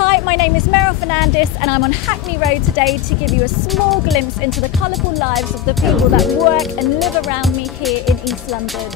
Hi, my name is Meryl Fernandes and I'm on Hackney Road today to give you a small glimpse into the colourful lives of the people that work and live around me here in East London.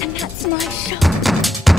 And that's my shop.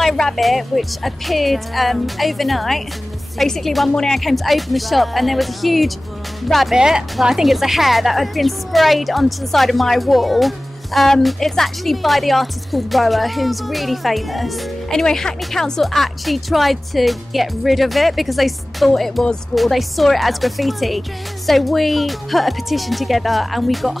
Rabbit which appeared um, overnight. Basically one morning I came to open the shop and there was a huge rabbit, well, I think it's a hare, that had been sprayed onto the side of my wall. Um, it's actually by the artist called Roa, who's really famous. Anyway, Hackney Council actually tried to get rid of it because they thought it was, well, they saw it as graffiti. So we put a petition together and we got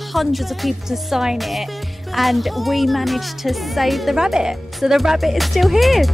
hundreds of people to sign it, and we managed to save the rabbit. So the rabbit is still here.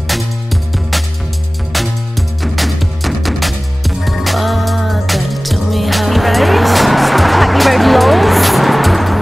Daddy, tell me how Hackney Road Laws.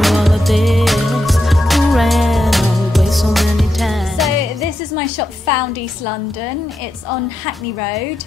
through all of this you ran away so many times. So this is my shop, Found East London. It's on Hackney Road.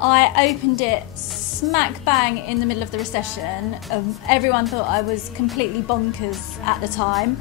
I opened it smack bang in the middle of the recession. Um, everyone thought I was completely bonkers at the time.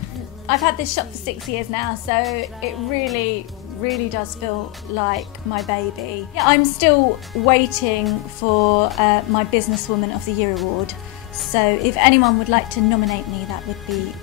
I've had this shop for six years now, so it really, really does feel like my baby. Yeah, I'm still waiting for uh, my Businesswoman of the Year award. So if anyone would like to nominate me, that would be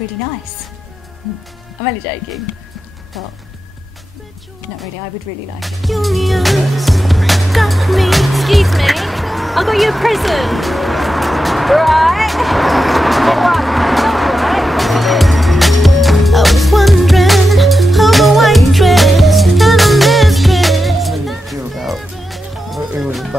really nice. I'm only joking, but not really. I would really like it. Got me. Excuse me, I got you a present.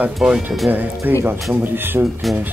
Bad boy today, peed on somebody's suitcase.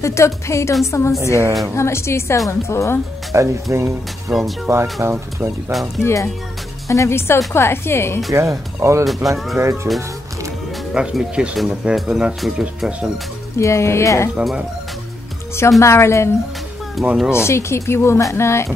The dog peed on someone's. Yeah. How much do you sell them for? Anything from five pounds to twenty pounds. Yeah. And have you sold quite a few? Yeah, all of the blank pages. That's me kissing the paper and that's me just pressing Yeah, yeah, yeah. against my mouth. It's your Marilyn. Monroe. She keep you warm at night.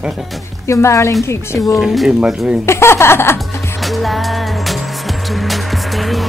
your Marilyn keeps you warm. in my dream.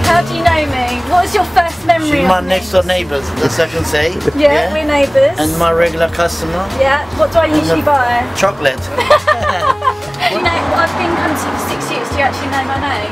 How do you know me? What was your first memory She's of my me? next door neighbours, that's I can say. Yeah, we're neighbours. And my regular customer, yeah. What do I usually buy? chocolate. You know, I've been coming to you for six years. Do you actually know my name?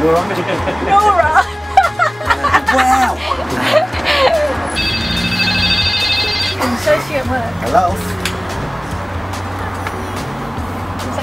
You're on Nora. Wow. So she at work. Hello.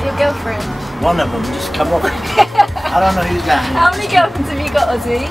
Your girlfriend? One of them just come up. I don't know who's that. How many girlfriends have you got, Ozzy?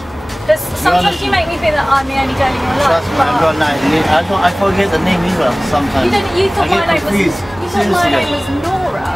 There's, sometimes honest- you make me think that I'm the only girl in your life. Trust me, I've got nine. I, don't, I forget the name as well sometimes. You, don't, you thought I get my name was confused. you thought my name was Nora.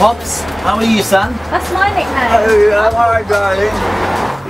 Pops, how are you, son? That's my nickname. Oh, I'm alright, darling.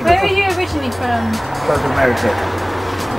Where are you originally from? South America.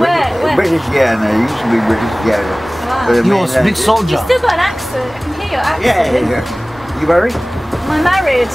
Where? Where? British Guiana. It used to be British Guiana. Wow. But You're a mainland- big soldier. You've still got an accent. I can hear your accent. yeah, yeah. You married? I'm married.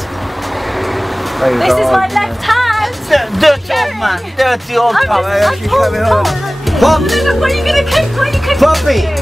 Oh, you This is got- my left hand. D- Dirty old man, dirty old I'm man. just, I'm she's pulled coming home. forward. Pop. No, no, where are you going to keep? Where are you keeping Puppy. me?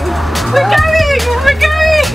We're going. We're going.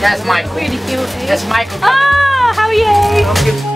That's Michael. Really guilty. That's Michael. Ah, how are you?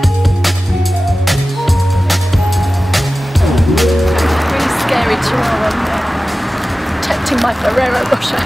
Rochers.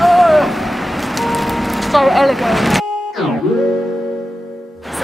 oh, so elegant. So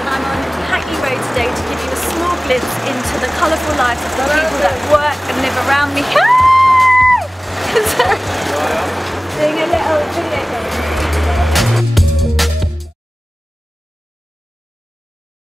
I'm on Hackney Road today to give you a small glimpse into the colourful lives of the people that work and live around me.